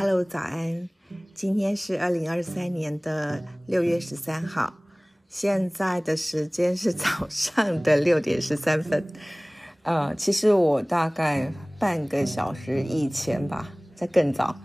Hello，早安！今天是二零二三年的六月十三号，现在的时间是早上的 六点十三分。呃，其实我大概半个小时以前吧，在更早，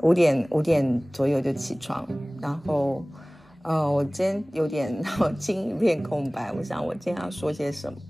五点五点左右就起床，然后呃，我今天有点脑筋一片空白，我想我今天要说些什么，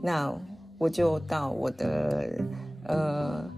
那我就到我的呃。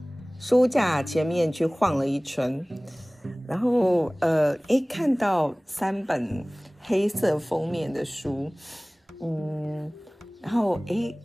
书架前面去晃了一圈，然后呃，诶，看到三本黑色封面的书，嗯，然后诶，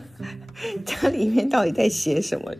它里面到底在写什么？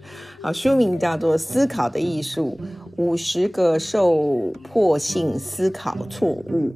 啊，书名叫做《思考的艺术：五十个受迫性思考错误》，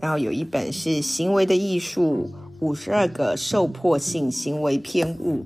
然后有一本是《行为的艺术：五十二个受迫性行为偏误》。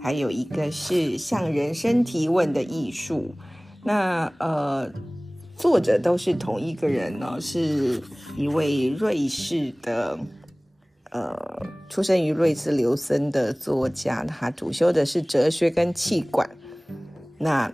还有一个是向人生提问的艺术，那呃，作者都是同一个人呢，是一位瑞士的，呃，出生于瑞士留森的作家，他主修的是哲学跟气管，那。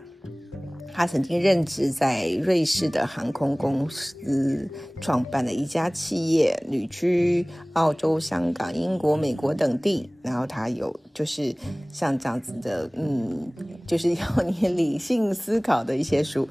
他曾经任职在瑞士的航空公司，创办了一家企业，旅居澳洲、香港、英国、美国等地。然后他有就是像这样子的，嗯，就是要你理性思考的一些书。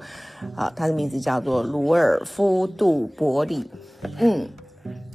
好，他的名字叫做鲁尔夫·杜伯里。嗯，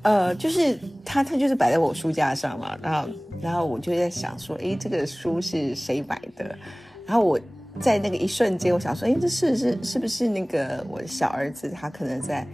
呃，就是他，他就是摆在我书架上嘛。然后，然后我就在想说，诶，这个书是谁买的？然后我。在那个一瞬间，我想说，哎，这是是是不是那个我的小儿子？他可能在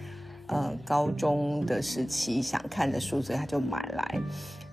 呃高中的时期想看的书，所以他就买来。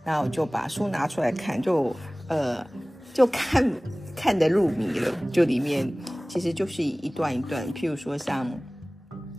然后我就把书拿出来看，就呃就看看得入迷了。就里面其实就是一段一段，譬如说像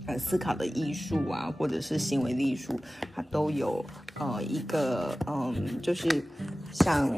呃思考的艺术啊，或者是行为的艺术，它都有呃一个嗯，就是像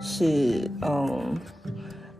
是嗯。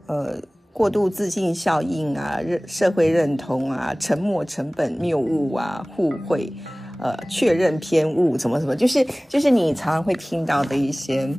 呃过度自信效应啊，认社会认同啊，沉默成本谬误啊，互惠，呃，确认偏误，什么什么，就是就是你常常会听到的一些，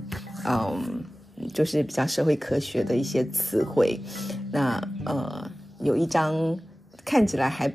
嗯，就是比较社会科学的一些词汇。那呃，有一张看起来还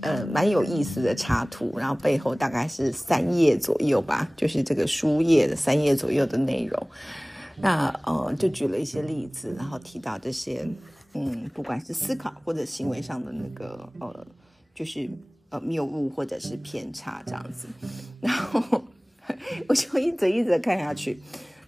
呃蛮有意思的插图，然后背后大概是三页左右吧，就是这个书页的三页左右的内容。那呃，就举了一些例子，然后提到这些，嗯，不管是思考或者行为上的那个呃，就是呃谬误或者是偏差这样子，然后我就一直一直看下去，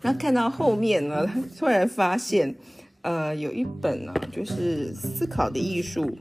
然后看到后面呢，突然发现，呃，有一本呢，就是思考的艺术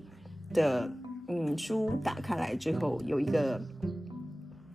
的嗯书，打开来之后有一个。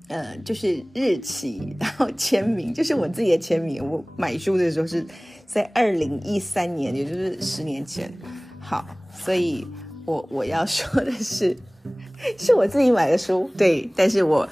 呃，就是日期，然后签名，就是我自己的签名。我买书的时候是在二零一三年，也就是十年前。好，所以我我要说的是，是我自己买的书，对。但是我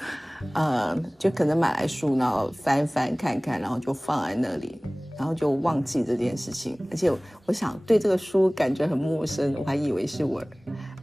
呃，就可能买来书，然后翻翻看看，然后就放在那里，然后就忘记这件事情。而且我想对这个书感觉很陌生，我还以为是我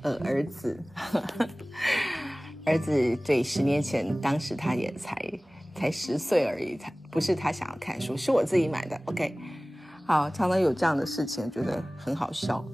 呃儿子。儿子对十年前，当时他也才才十岁而已，他不是他想要看书，是我自己买的。OK，好，常常有这样的事情，觉得很好笑。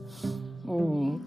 嗯，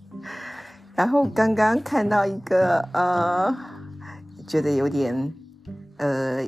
然后刚刚看到一个呃，觉得有点呃，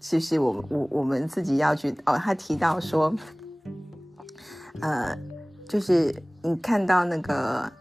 是不是我我我们自己要去哦？他提到说，呃，就是你看到那个。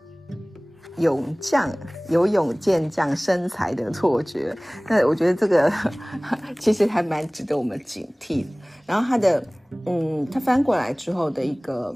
勇将游泳健将身材的错觉，那我觉得这个 其实还蛮值得我们警惕。然后他的，嗯，他翻过来之后的一个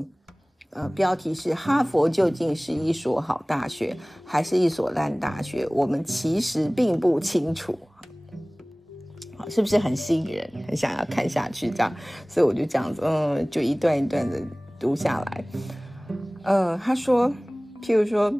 呃标题是：哈佛究竟是一所好大学，还是一所烂大学？我们其实并不清楚。好，是不是很吸引人，很想要看下去？这样，所以我就这样子，嗯，就一段一段的读下来。呃，他说，譬如说。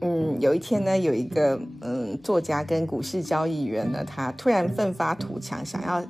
嗯，有一天呢，有一个嗯作家跟股市交易员呢，他突然奋发图强，想要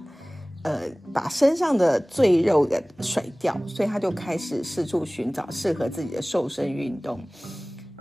呃把身上的赘肉给甩掉，所以他就开始四处寻找适合自己的瘦身运动。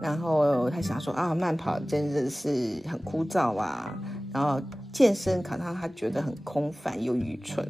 然后他想说啊，慢跑真的是很枯燥啊，然后健身可能他觉得很空泛又愚蠢。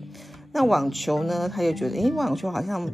那网球呢，他又觉得诶，网球好像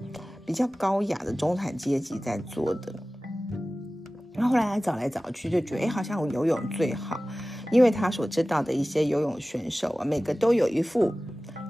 比较高雅的中产阶级在做的。然后后来找来找去，就觉得哎，好像我游泳最好，因为他所知道的一些游泳选手啊，每个都有一副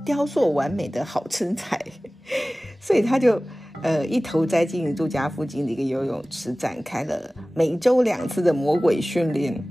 雕塑完美的好身材，所以他就呃一头栽进住家附近的一个游泳池，展开了每周两次的魔鬼训练。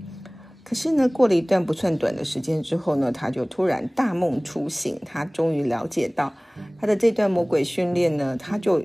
可是呢，过了一段不算短的时间之后呢，他就突然大梦初醒，他终于了解到他的这段魔鬼训练呢，他就。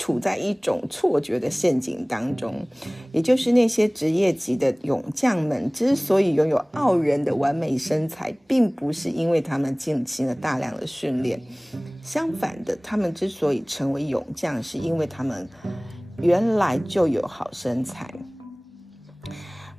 处在一种错觉的陷阱当中，也就是那些职业级的勇将们之所以拥有傲人的完美身材，并不是因为他们进行了大量的训练，相反的，他们之所以成为勇将，是因为他们原来就有好身材。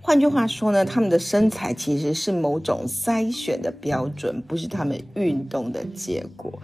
换句话说呢，他们的身材其实是某种筛选的标准，不是他们运动的结果。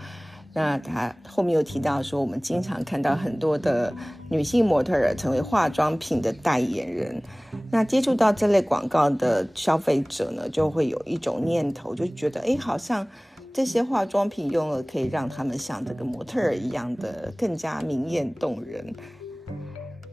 那他后面又提到说，我们经常看到很多的女性模特儿成为化妆品的代言人。那接触到这类广告的消费者呢，就会有一种念头，就觉得哎，好像这些化妆品用了可以让他们像这个模特儿一样的更加明艳动人。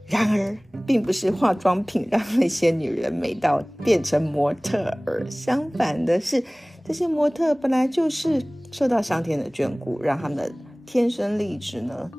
然而，并不是化妆品让那些女人美到变成模特儿，相反的是，这些模特本来就是。受到上天的眷顾，让他们的天生丽质呢，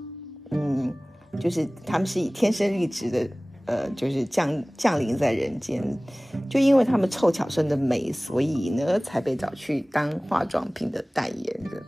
嗯，就是他们是以天生丽质的，呃，就是降降临在人间，就因为他们凑巧生的美，所以呢，才被找去当化妆品的代言人。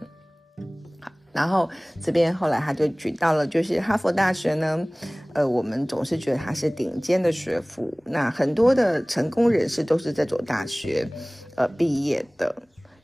好，然后这边后来他就举到了，就是哈佛大学呢，呃，我们总是觉得它是顶尖的学府，那很多的成功人士都是这所大学，呃，毕业的，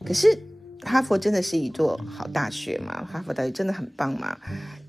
可是。哈佛真的是一座好大学吗？哈佛大学真的很棒吗？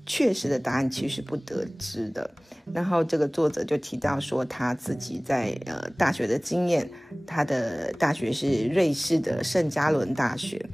确实的答案其实不得知的。然后这个作者就提到说，他自己在呃大学的经验，他的大学是瑞士的圣加伦大学，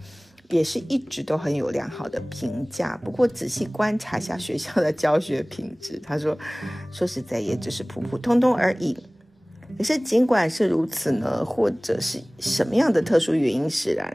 也是一直都很有良好的评价。不过仔细观察一下学校的教学品质，他说说实在也只是普普通通而已。可是尽管是如此呢，或者是什么样的特殊原因使然？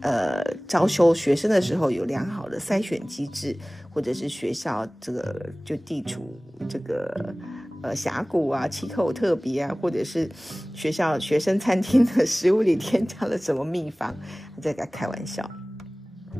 呃，招收学生的时候有良好的筛选机制，或者是学校这个就地处这个呃峡谷啊，气候特别啊，或者是学校学生餐厅的食物里添加了什么秘方，在跟他开玩笑。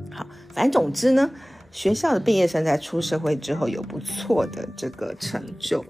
好，反正总之呢，学校的毕业生在出社会之后有不错的这个成就，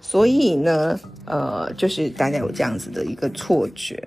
所以呢，呃，就是大家有这样子的一个错觉。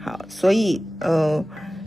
好，所以呃。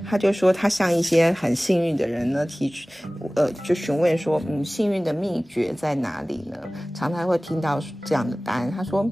他就说，他向一些很幸运的人呢，提出，呃，就询问说，嗯，幸运的秘诀在哪里呢？常常会听到这样的答案。他说，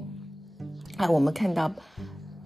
哎，我们看到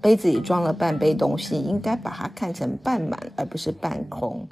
杯子里装了半杯东西，应该把它看成半满，而不是半空。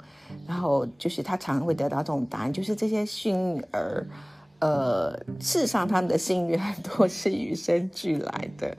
然后就是他常常会得到这种答案，就是这些幸运儿。呃，事实上，他们的幸运很多是与生俱来的，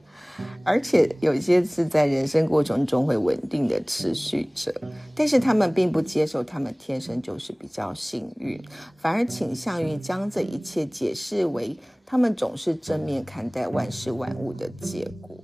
而且有一些是在人生过程中会稳定的持续着。但是他们并不接受他们天生就是比较幸运，反而倾向于将这一切解释为他们总是正面看待万事万物的结果，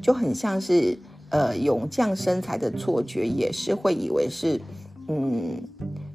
就很像是呃勇将身材的错觉，也是会以为是嗯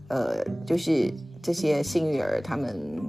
呃，就是这些幸运儿他们。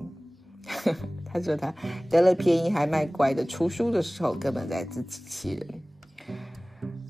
他说他得了便宜还卖乖的，出书的时候根本在自欺欺人。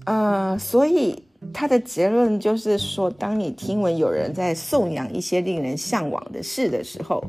呃，所以他的结论就是说，当你听闻有人在颂扬一些令人向往的事的时候，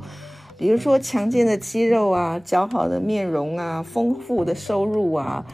比如说强健的肌肉啊、姣好的面容啊、丰富的收入啊、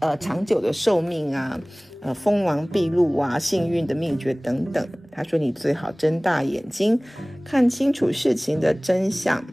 呃长久的寿命啊、呃锋芒毕露啊、幸运的秘诀等等，他说你最好睁大眼睛，看清楚事情的真相。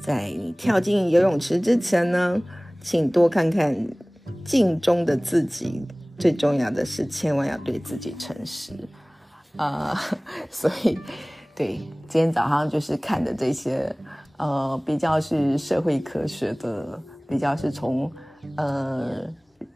在你跳进游泳池之前呢，请多看看镜中的自己。最重要的是，千万要对自己诚实啊！所以，对今天早上就是看的这些，呃，比较是社会科学的，比较是从呃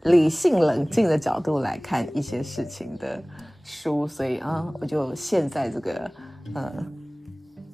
理性冷静的角度来看一些事情的书。所以啊，我就陷在这个呃，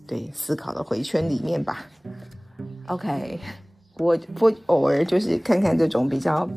对思考的回圈里面吧。OK，我不偶尔就是看看这种比较，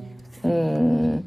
嗯，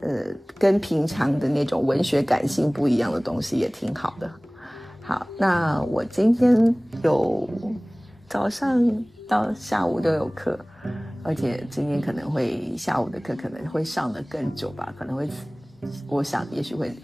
呃，跟平常的那种文学感性不一样的东西也挺好的。好，那我今天有早上到下午都有课，而且今天可能会下午的课可能会上的更久吧，可能会，我想也许会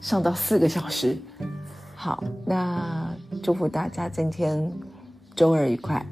上到四个小时。好，那祝福大家今天周二愉快，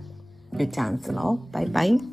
就这样子喽，拜拜。